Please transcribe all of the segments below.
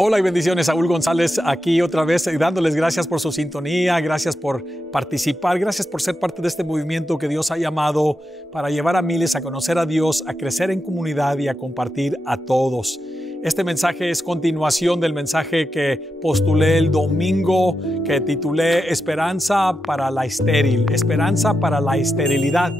Hola y bendiciones, Saúl González aquí otra vez eh, dándoles gracias por su sintonía, gracias por participar, gracias por ser parte de este movimiento que Dios ha llamado para llevar a miles a conocer a Dios, a crecer en comunidad y a compartir a todos. Este mensaje es continuación del mensaje que postulé el domingo que titulé Esperanza para la estéril, esperanza para la esterilidad.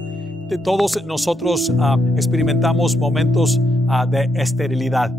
Todos nosotros uh, experimentamos momentos uh, de esterilidad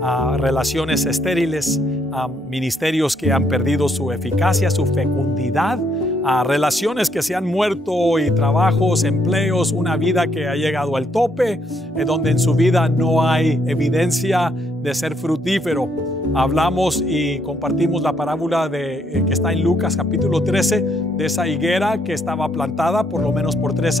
a relaciones estériles, a ministerios que han perdido su eficacia, su fecundidad, a relaciones que se han muerto y trabajos, empleos, una vida que ha llegado al tope, eh, donde en su vida no hay evidencia de ser fructífero. Hablamos y compartimos la parábola de, eh, que está en Lucas capítulo 13 de esa higuera que estaba plantada por lo menos por tres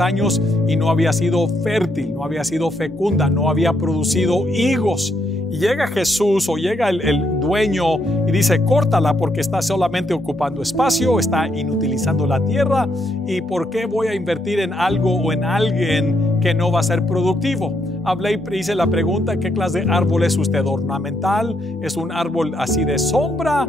años y no había sido fértil, no había sido fecunda, no había producido higos llega Jesús o llega el, dueño y dice, córtala porque está solamente ocupando espacio, está inutilizando la tierra y por qué voy a invertir en algo o en alguien que no va a ser productivo. Hablé y hice la pregunta, ¿qué clase de árbol es usted? ¿Ornamental? ¿Es un árbol así de sombra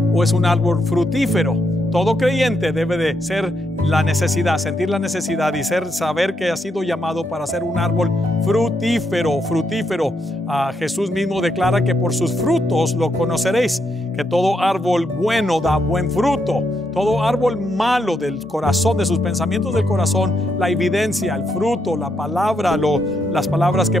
o es un árbol frutífero? Todo creyente debe de ser la necesidad, sentir la necesidad y ser, saber que ha sido llamado para ser un árbol frutífero, frutífero. Ah, Jesús mismo declara que por sus frutos lo conoceréis, que todo árbol bueno da buen fruto, todo árbol malo del corazón, de sus pensamientos del corazón, la evidencia, el fruto, la palabra, lo, las palabras que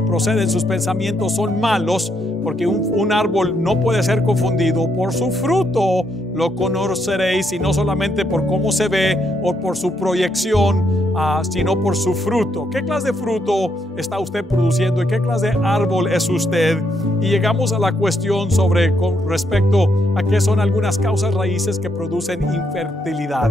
proceden, sus pensamientos son malos, porque un, árbol no puede ser confundido por su fruto, lo conoceréis y no solamente por cómo se ve o por su proyección, ah, sino por su fruto. ¿Qué clase de fruto está usted produciendo y qué clase de árbol es usted? Y llegamos a la cuestión sobre con respecto a qué son algunas causas raíces que producen infertilidad,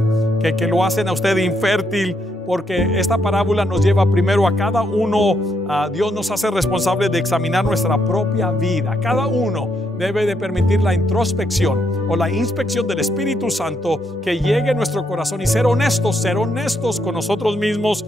que, que lo hacen a usted infértil porque esta parábola nos lleva primero a cada uno, a Dios nos hace responsable de examinar nuestra propia vida. Cada uno debe de permitir la introspección o la inspección del Espíritu Santo que llegue a nuestro corazón y ser honestos, ser honestos con nosotros mismos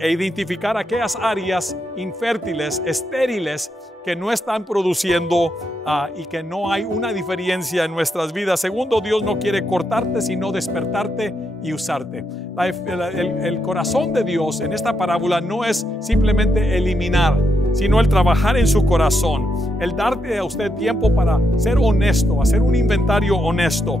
e identificar aquellas áreas infértiles, estériles, que no están produciendo ah, y que no hay una diferencia en nuestras vidas. Segundo, Dios no quiere cortarte, sino despertarte y usarte. el, corazón de Dios en esta parábola no es simplemente eliminar, sino el trabajar en su corazón, el darte a usted tiempo para ser honesto, hacer un inventario honesto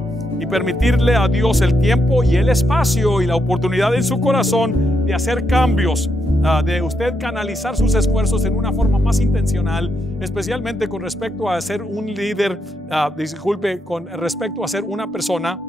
y permitirle a Dios el tiempo y el espacio y la oportunidad en su corazón de hacer cambios Ah, de usted canalizar sus esfuerzos en una forma más intencional, especialmente con respecto a ser un líder, uh, disculpe, con respecto a ser una persona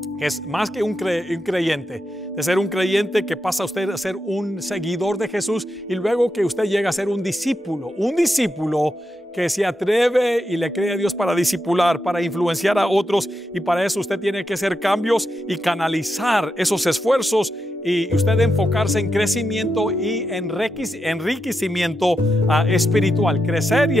es más que un, creyente, de ser un creyente que pasa usted a ser un seguidor de Jesús y luego que usted llega a ser un discípulo, un discípulo que se atreve y le cree a Dios para discipular, para influenciar a otros y para eso usted tiene que hacer cambios y canalizar esos esfuerzos y usted enfocarse en crecimiento y enriquecimiento ah, espiritual, crecer y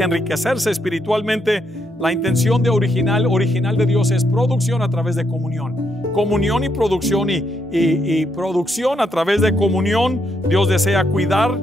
enriquecerse espiritualmente. La intención de original, original de Dios es producción a través de comunión comunión y producción y, producción a través de comunión. Dios desea cuidar,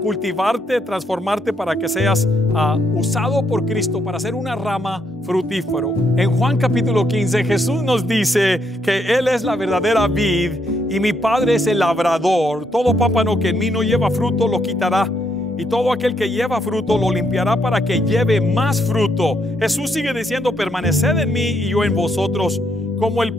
cultivarte, transformarte para que seas ah, usado por Cristo para ser una rama frutífero. En Juan capítulo 15 Jesús nos dice que Él es la verdadera vid y mi Padre es el labrador. Todo pápano que en mí no lleva fruto lo quitará. Y todo aquel que lleva fruto lo limpiará para que lleve más fruto. Jesús sigue diciendo, permaneced en mí y yo en vosotros. Como el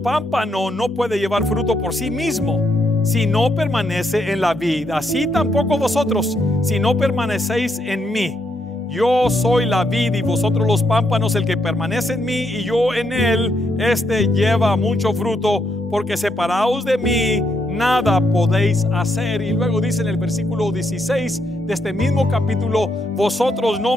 pámpano no puede llevar fruto por sí mismo si no permanece en la vida, así tampoco vosotros si no permanecéis en mí. Yo soy la vid y vosotros los pámpanos, el que permanece en mí y yo en él, este lleva mucho fruto, porque separaos de mí nada podéis hacer. Y luego dice en el versículo 16 de este mismo capítulo, vosotros no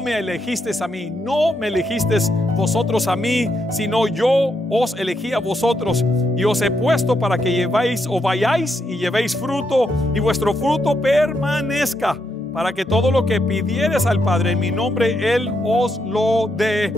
me elegisteis a mí, no me elegisteis vosotros a mí, sino yo os elegí a vosotros y os he puesto para que llevéis o vayáis y llevéis fruto y vuestro fruto permanezca, para que todo lo que pidieres al Padre en mi nombre, Él os lo dé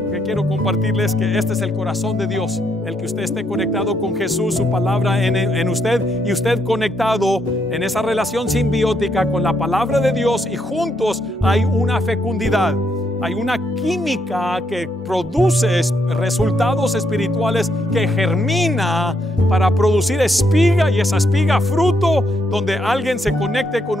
quiero compartirles que este es el corazón de Dios, el que usted esté conectado con Jesús, su palabra en, en, usted y usted conectado en esa relación simbiótica con la palabra de Dios y juntos hay una fecundidad. Hay una química que produce resultados espirituales que germina para producir espiga y esa espiga fruto donde alguien se conecte con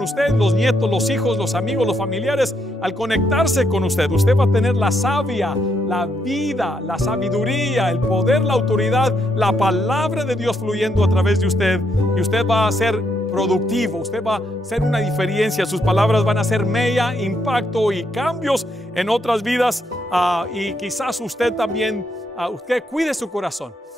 usted, los nietos, los hijos, los amigos, los familiares, al conectarse con usted, usted va a tener la savia, la vida, la sabiduría, el poder, la autoridad, la palabra de Dios fluyendo a través de usted y usted va a ser productivo, usted va a hacer una diferencia, sus palabras van a hacer mella, impacto y cambios en otras vidas ah, y quizás usted también, ah, usted cuide su corazón,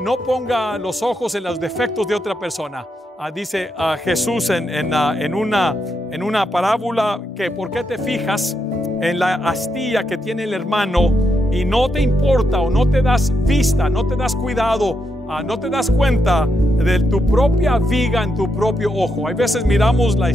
no ponga los ojos en los defectos de otra persona. Ah, dice Jesús en, en, una, en una parábola que por qué te fijas en la astilla que tiene el hermano y no te importa o no te das vista, no te das cuidado Ah, no te das cuenta de tu propia viga en tu propio ojo. Hay veces miramos la,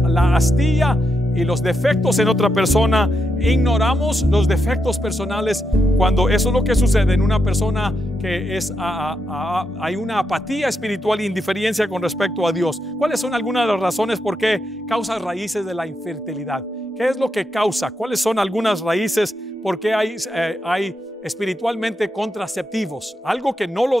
la astilla y los defectos en otra persona, ignoramos los defectos personales cuando eso es lo que sucede en una persona que es hay una apatía espiritual e indiferencia con respecto a Dios. ¿Cuáles son algunas de las razones por qué causas raíces de la infertilidad? ¿Qué es lo que causa? ¿Cuáles son algunas raíces por qué hay, eh, hay espiritualmente contraceptivos, algo que no lo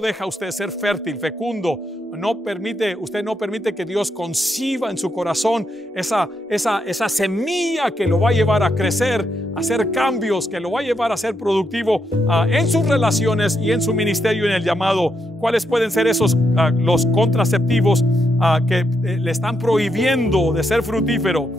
deja usted ser fértil, fecundo, no permite, usted no permite que Dios conciba en su corazón esa, esa, esa semilla que lo va a llevar a crecer, a hacer cambios, que lo va a llevar a ser productivo ah, en sus relaciones y en su ministerio en el llamado. ¿Cuáles pueden ser esos ah, los contraceptivos ah, que eh, le están prohibiendo de ser fructífero?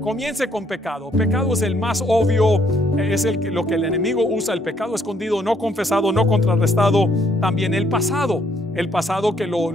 comience con pecado. Pecado es el más obvio, es el, lo que el enemigo usa, el pecado escondido, no confesado, no contrarrestado, también el pasado. El pasado que lo,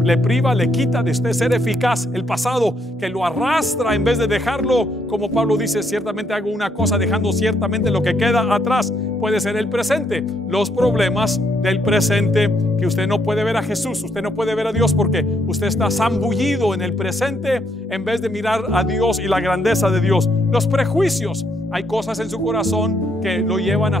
le priva, le quita de usted ser eficaz. El pasado que lo arrastra en vez de dejarlo, como Pablo dice, ciertamente hago una cosa dejando ciertamente lo que queda atrás. Puede ser el presente. Los problemas del presente que usted no puede ver a Jesús, usted no puede ver a Dios porque usted está zambullido en el presente en vez de mirar a Dios y la grandeza de Dios. Los prejuicios hay cosas en su corazón que lo llevan a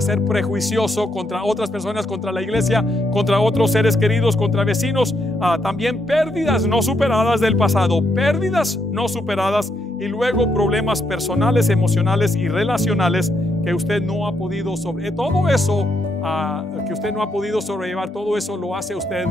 ser prejuicioso contra otras personas, contra la iglesia, contra otros seres queridos, contra vecinos. Ah, también pérdidas no superadas del pasado, pérdidas no superadas y luego problemas personales, emocionales y relacionales que usted no ha podido sobre. Todo eso ah, que usted no ha podido sobrellevar, todo eso lo hace usted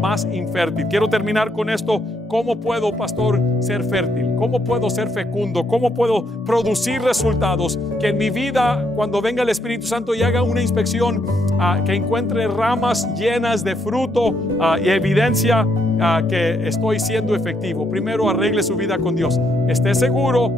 más infértil. Quiero terminar con esto. ¿Cómo puedo, pastor, ser fértil? ¿Cómo puedo ser fecundo? ¿Cómo puedo producir resultados? Que en mi vida, cuando venga el Espíritu Santo y haga una inspección, ah, que encuentre ramas llenas de fruto ah, y evidencia ah, que estoy siendo efectivo. Primero, arregle su vida con Dios. Esté seguro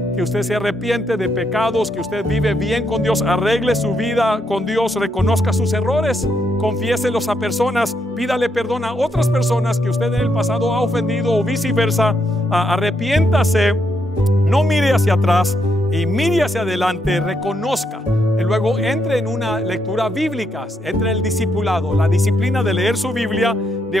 que usted se arrepiente de pecados, que usted vive bien con Dios, arregle su vida con Dios, reconozca sus errores, confiéselos a personas, pídale perdón a otras personas que usted en el pasado ha ofendido o viceversa, arrepiéntase, no mire hacia atrás y mire hacia adelante, reconozca. Y luego entre en una lectura bíblica, entre el discipulado, la disciplina de leer su Biblia de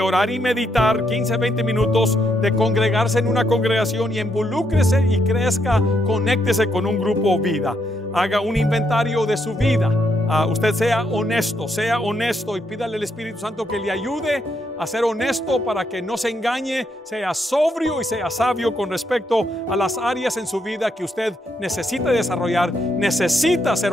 orar y meditar 15, 20 minutos, de congregarse en una congregación y involúcrese y crezca, conéctese con un grupo vida. Haga un inventario de su vida. Ah, usted sea honesto, sea honesto y pídale al Espíritu Santo que le ayude a ser honesto para que no se engañe, sea sobrio y sea sabio con respecto a las áreas en su vida que usted necesita desarrollar, necesita ser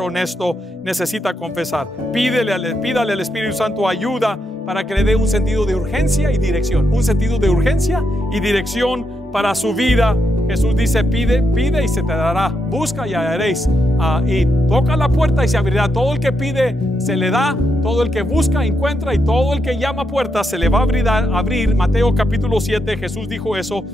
honesto, necesita confesar. Pídele, pídale al Espíritu Santo ayuda para que le dé un sentido de urgencia y dirección. Un sentido de urgencia y dirección para su vida. Jesús dice, pide, pide y se te dará. Busca y hallaréis. Ah, y toca la puerta y se abrirá. Todo el que pide se le da. Todo el que busca encuentra y todo el que llama puerta se le va a abrir, abrir. Mateo capítulo 7, Jesús dijo eso.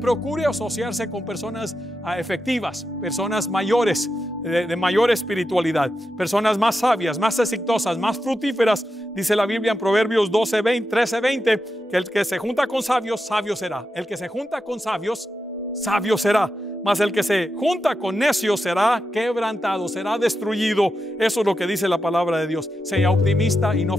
Procure asociarse con personas ah, efectivas, personas mayores, de, mayor espiritualidad, personas más sabias, más exitosas, más fructíferas. Dice la Biblia en Proverbios 12, 20, 13, 20, que el que se junta con sabios, sabio será. El que se junta con sabios, sabio será. Mas el que se junta con necios será quebrantado, será destruido. Eso es lo que dice la palabra de Dios. Sea optimista y no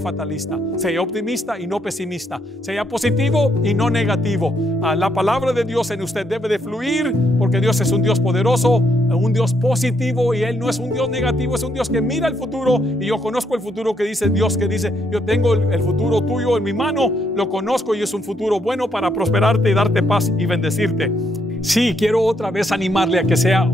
fatalista. Sea optimista y no pesimista. Sea positivo y no negativo. Ah, la palabra de Dios en usted debe de fluir porque Dios es un Dios poderoso, un Dios positivo y Él no es un Dios negativo, es un Dios que mira el futuro y yo conozco el futuro que dice Dios que dice, yo tengo el futuro tuyo en mi mano, lo conozco y es un futuro bueno para prosperarte y darte paz y bendecirte. Sí, quiero otra vez animarle a que sea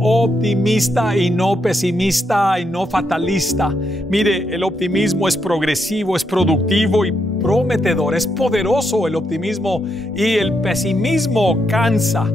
optimista y no pesimista y no fatalista. Mire, el optimismo es progresivo, es productivo y prometedor, es poderoso el optimismo y el pesimismo cansa,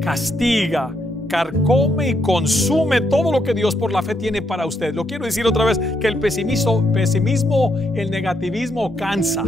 castiga, carcome y consume todo lo que Dios por la fe tiene para usted. Lo quiero decir otra vez, que el pesimismo, pesimismo el negativismo cansa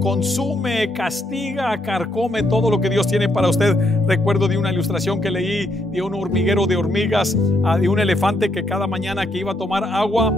consume, castiga, carcome todo lo que Dios tiene para usted. Recuerdo de una ilustración que leí de un hormiguero de hormigas, de un elefante que cada mañana que iba a tomar agua,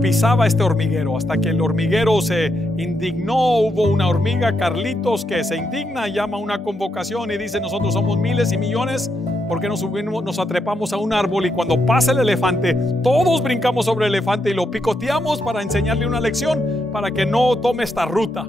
pisaba este hormiguero hasta que el hormiguero se indignó. Hubo una hormiga, Carlitos, que se indigna, llama una convocación y dice, nosotros somos miles y millones porque nos subimos, nos atrepamos a un árbol y cuando pasa el elefante, todos brincamos sobre el elefante y lo picoteamos para enseñarle una lección para que no tome esta ruta.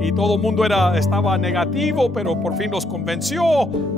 Y todo el mundo era, estaba negativo, pero por fin los convenció.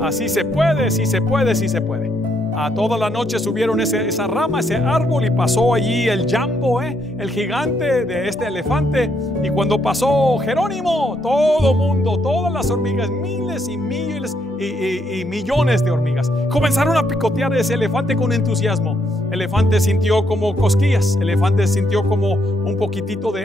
Así se puede, sí se puede, sí se puede. A toda la noche subieron esa rama, ese árbol y pasó allí el jambo, ¿eh? el gigante de este elefante. Y cuando pasó Jerónimo, todo mundo, todas las hormigas, miles y miles y, millones de hormigas. Comenzaron a picotear ese elefante con entusiasmo. El elefante sintió como cosquillas, el elefante sintió como un poquitito de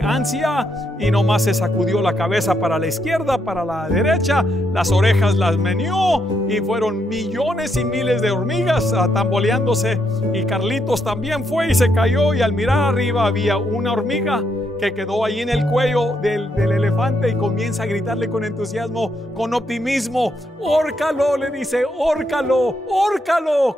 ansia y nomás se sacudió la cabeza para la izquierda, para la derecha, las orejas las menió y fueron millones y miles de hormigas tamboleándose y Carlitos también fue y se cayó y al mirar arriba había una hormiga que quedó ahí en el cuello del, elefante y comienza a gritarle con entusiasmo, con optimismo, órcalo, le dice, órcalo, órcalo.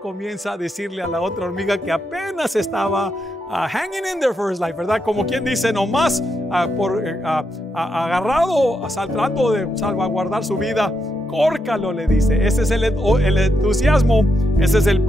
Comienza a decirle a la otra hormiga que apenas estaba uh, hanging in their first life, ¿verdad? Como quien dice, nomás uh, por, uh, agarrado, tratando de salvaguardar su vida, órcalo, le dice. Ese es el, el entusiasmo, ese es el,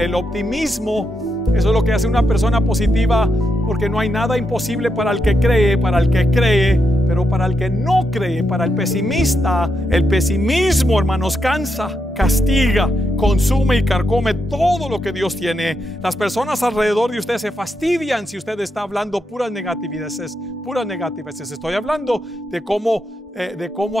el optimismo eso es lo que hace una persona positiva porque no hay nada imposible para el que cree, para el que cree, pero para el que no cree, para el pesimista, el pesimismo, hermanos, cansa, castiga, consume y carcome todo lo que Dios tiene. Las personas alrededor de usted se fastidian si usted está hablando puras negatividades, puras negatividades. Estoy hablando de cómo, eh, de cómo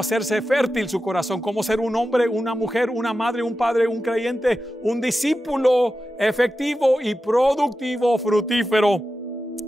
hacerse fértil su corazón, cómo ser un hombre, una mujer, una madre, un padre, un creyente, un discípulo efectivo y productivo, fructífero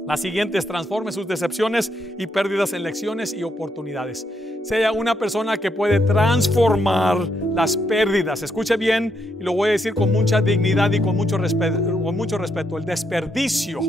la siguiente es transforme sus decepciones y pérdidas en lecciones y oportunidades. Sea una persona que puede transformar las pérdidas. Escuche bien y lo voy a decir con mucha dignidad y con mucho respeto. Con mucho respeto. El desperdicio,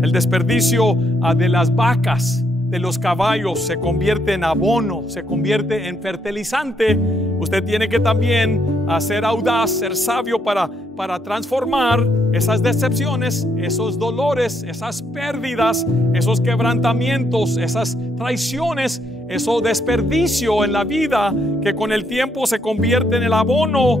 el desperdicio ah, de las vacas, de los caballos se convierte en abono, se convierte en fertilizante. Usted tiene que también ser audaz, ser sabio para, para transformar esas decepciones, esos dolores, esas pérdidas, esos quebrantamientos, esas traiciones, eso desperdicio en la vida que con el tiempo se convierte en el abono,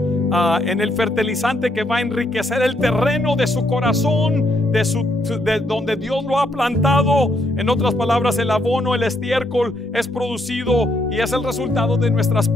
ah, en el fertilizante que va a enriquecer el terreno de su corazón de, su, de donde Dios lo ha plantado. En otras palabras, el abono, el estiércol es producido y es el resultado de nuestras,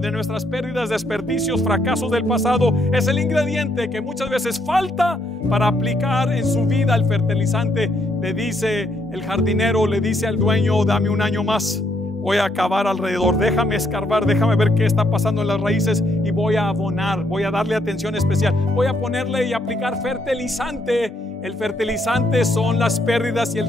de nuestras pérdidas, desperdicios, fracasos del pasado. Es el ingrediente que muchas veces falta para aplicar en su vida el fertilizante. Le dice el jardinero, le dice al dueño, dame un año más voy a acabar alrededor, déjame escarbar, déjame ver qué está pasando en las raíces y voy a abonar, voy a darle atención especial, voy a ponerle y aplicar fertilizante el fertilizante son las pérdidas y el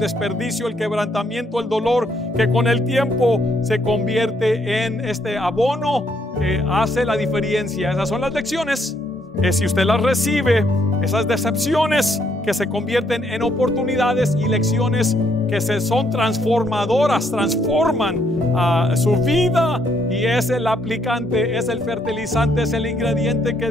desperdicio, el quebrantamiento, el dolor, que con el tiempo se convierte en este abono que hace la diferencia. Esas son las lecciones que si usted las recibe, esas decepciones que se convierten en oportunidades y lecciones que se son transformadoras, transforman a su vida y es el aplicante, es el fertilizante, es el ingrediente que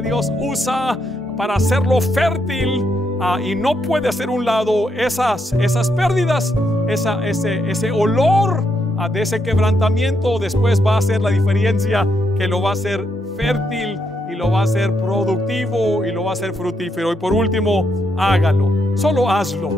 Dios usa para hacerlo fértil Ah, y no puede hacer un lado esas, esas pérdidas, esa, ese, ese olor ah, de ese quebrantamiento, después va a ser la diferencia que lo va a hacer fértil y lo va a hacer productivo y lo va a hacer fructífero. Y por último, hágalo, solo hazlo.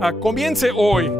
Ah, comience hoy,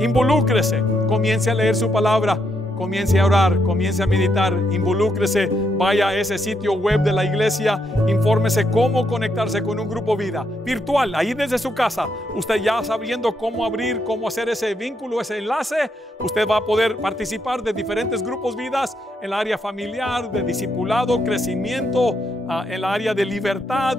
involúcrese, comience a leer su palabra, comience a orar, comience a meditar, involúcrese, vaya a ese sitio web de la iglesia, infórmese cómo conectarse con un grupo vida virtual, ahí desde su casa. Usted ya sabiendo cómo abrir, cómo hacer ese vínculo, ese enlace, usted va a poder participar de diferentes grupos vidas en el área familiar, de discipulado, crecimiento, ah, en el área de libertad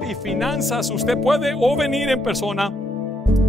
y finanzas. Usted puede o venir en persona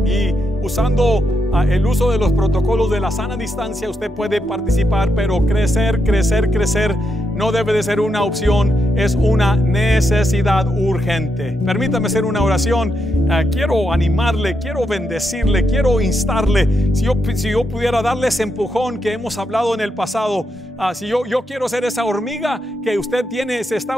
y usando el uso de los protocolos de la sana distancia, usted puede participar, pero crecer, crecer, crecer no debe de ser una opción, es una necesidad urgente. Permítame hacer una oración. Ah, quiero animarle, quiero bendecirle, quiero instarle. Si yo, si yo pudiera darle ese empujón que hemos hablado en el pasado, ah, si yo, yo quiero ser esa hormiga que usted tiene, se está,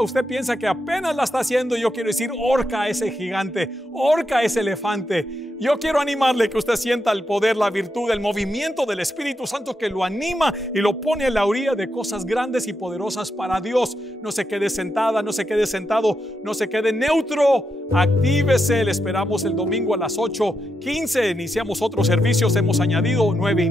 usted piensa que apenas la está haciendo, yo quiero decir, orca ese gigante, orca ese elefante. Yo quiero animarle que usted sienta el poder, la virtud, el movimiento del Espíritu Santo que lo anima y lo pone a la orilla de cosas grandes y poderosas para Dios. No se quede sentada, no se quede sentado, no se quede neutro. Actívese. Le esperamos el domingo a las 8:15. Iniciamos otros servicios. Hemos añadido 9 y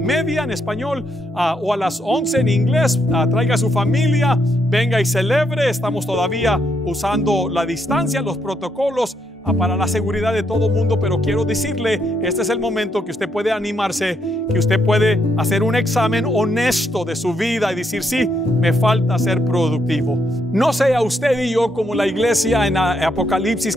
media en español ah, o a las 11 en inglés. Ah, traiga a su familia, venga y celebre. Estamos todavía usando la distancia, los protocolos para la seguridad de todo mundo, pero quiero decirle, este es el momento que usted puede animarse, que usted puede hacer un examen honesto de su vida y decir, sí, me falta ser productivo. No sea usted y yo como la iglesia en Apocalipsis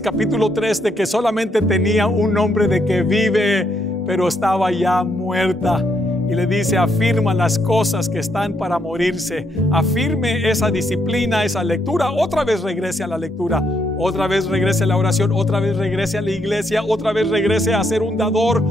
capítulo 3 de que solamente tenía un nombre de que vive, pero estaba ya muerta y le dice, afirma las cosas que están para morirse, afirme esa disciplina, esa lectura, otra vez regrese a la lectura, otra vez regrese a la oración, otra vez regrese a la iglesia, otra vez regrese a ser un dador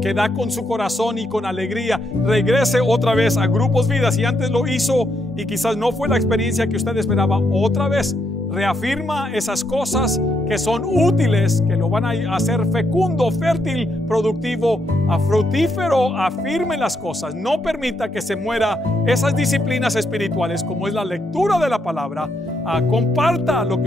que da con su corazón y con alegría, regrese otra vez a grupos vidas y antes lo hizo y quizás no fue la experiencia que usted esperaba, otra vez reafirma esas cosas que son útiles, que lo van a hacer fecundo, fértil, productivo, fructífero, afirme las cosas. No permita que se muera esas disciplinas espirituales como es la lectura de la palabra. Ah, comparta lo que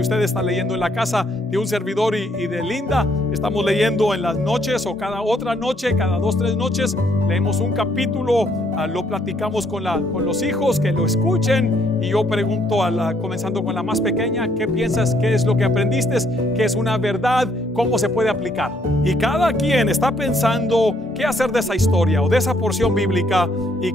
usted está leyendo en la casa de un servidor y, de Linda. Estamos leyendo en las noches o cada otra noche, cada dos, tres noches, leemos un capítulo, ah, lo platicamos con, la, con los hijos, que lo escuchen. Y yo pregunto, a la, comenzando con la más pequeña, ¿qué piensas? ¿Qué es lo que aprendiste? ¿Qué es una verdad? ¿Cómo se puede aplicar? Y cada quien está pensando qué hacer de esa historia o de esa porción bíblica. Y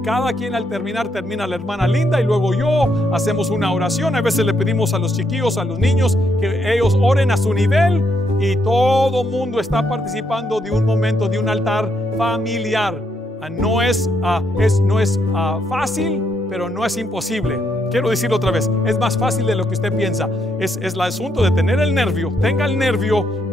cada quien al terminar, termina la hermana linda y luego yo hacemos una oración. A veces le pedimos a los chiquillos, a los niños, que ellos oren a su nivel. Y todo mundo está participando de un momento, de un altar familiar no es, ah, es, no es ah, fácil, pero no es imposible. Quiero decirlo otra vez, es más fácil de lo que usted piensa. Es, es el asunto de tener el nervio. Tenga el nervio,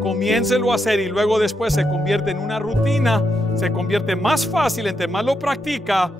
comiéncelo a hacer y luego después se convierte en una rutina, se convierte más fácil entre más lo practica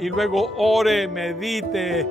y luego ore, medite,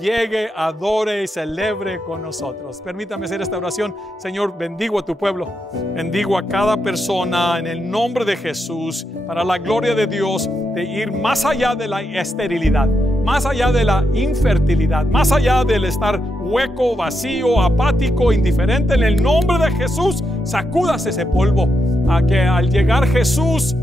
llegue, adore y celebre con nosotros. Permítame hacer esta oración. Señor, bendigo a tu pueblo. Bendigo a cada persona en el nombre de Jesús para la gloria de Dios de ir más allá de la esterilidad, más allá de la infertilidad, más allá del estar hueco, vacío, apático, indiferente. En el nombre de Jesús, sacudas ese polvo. A que al llegar Jesús,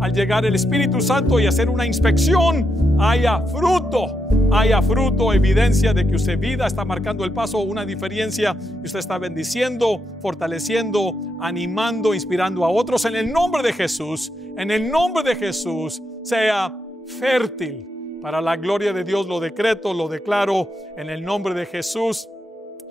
al llegar el Espíritu Santo y hacer una inspección, haya fruto, haya fruto, evidencia de que usted vida está marcando el paso, una diferencia y usted está bendiciendo, fortaleciendo, animando, inspirando a otros en el nombre de Jesús. En el nombre de Jesús, sea fértil. Para la gloria de Dios lo decreto, lo declaro en el nombre de Jesús.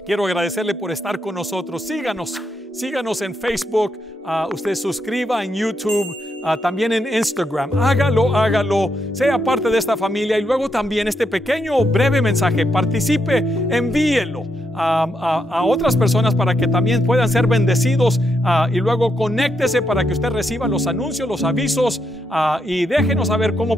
Quiero agradecerle por estar con nosotros. Síganos, síganos en Facebook, uh, usted suscriba en YouTube, uh, también en Instagram. Hágalo, hágalo, sea parte de esta familia y luego también este pequeño breve mensaje, participe, envíelo a, otras personas para que también puedan ser bendecidos ah, y luego conéctese para que usted reciba los anuncios, los avisos ah, y déjenos saber cómo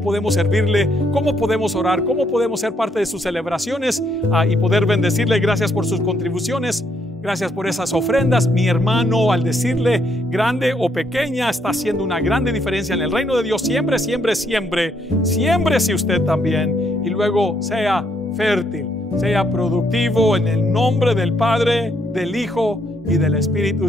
podemos servirle, cómo podemos orar, cómo podemos ser parte de sus celebraciones ah, y poder bendecirle. Gracias por sus contribuciones. Gracias por esas ofrendas. Mi hermano, al decirle grande o pequeña, está haciendo una grande diferencia en el reino de Dios. Siempre, siempre, siempre, siempre si usted también. Y luego sea fértil sea productivo en el nombre del Padre, del Hijo y del Espíritu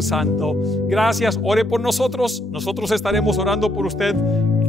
Santo. Gracias, ore por nosotros. Nosotros estaremos orando por usted.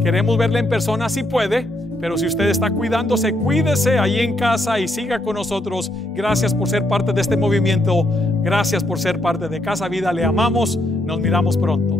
Queremos verle en persona si puede Pero si usted está cuidándose, cuídese ahí en casa y siga con nosotros. Gracias por ser parte de este movimiento. Gracias por ser parte de Casa Vida. Le amamos. Nos miramos pronto.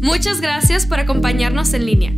Muchas gracias por acompañarnos en línea.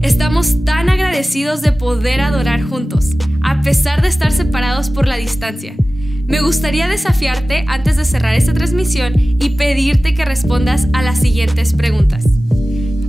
Estamos tan agradecidos de poder adorar juntos, a pesar de estar separados por la distancia. Me gustaría desafiarte antes de cerrar esta transmisión y pedirte que respondas a las siguientes preguntas.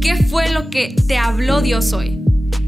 ¿Qué fue lo que te habló Dios hoy?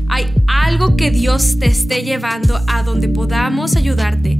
¿Hay algo que Dios te esté llevando a donde podamos ayudarte?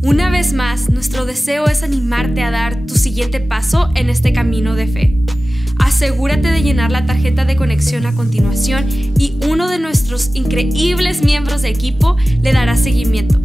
Una vez más, nuestro deseo es animarte a dar tu siguiente paso en este camino de fe. Asegúrate de llenar la tarjeta de conexión a continuación y uno de nuestros increíbles miembros de equipo le dará seguimiento.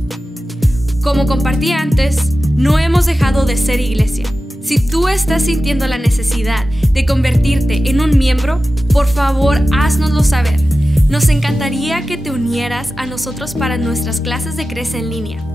Como compartí antes, no hemos dejado de ser iglesia. Si tú estás sintiendo la necesidad de convertirte en un miembro, por favor haznoslo saber. Nos encantaría que te unieras a nosotros para nuestras clases de Crece en línea.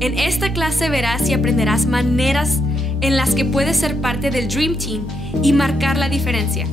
En esta clase verás y aprenderás maneras en las que puedes ser parte del Dream Team y marcar la diferencia.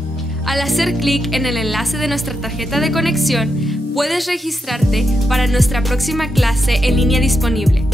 Al hacer clic en el enlace de nuestra tarjeta de conexión, puedes registrarte para nuestra próxima clase en línea disponible.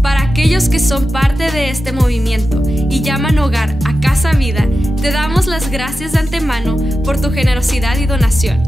Para aquellos que son parte de este movimiento y llaman hogar a Casa Vida, te damos las gracias de antemano por tu generosidad y donación.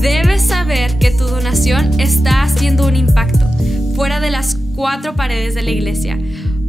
Debes saber que tu donación está haciendo un impacto fuera de las cuatro paredes de la iglesia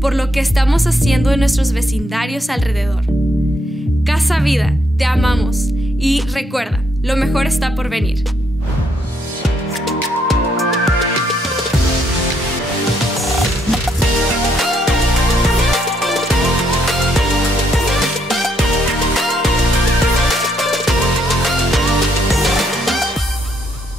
por lo que estamos haciendo en nuestros vecindarios alrededor. Casa Vida, te amamos y recuerda, lo mejor está por venir.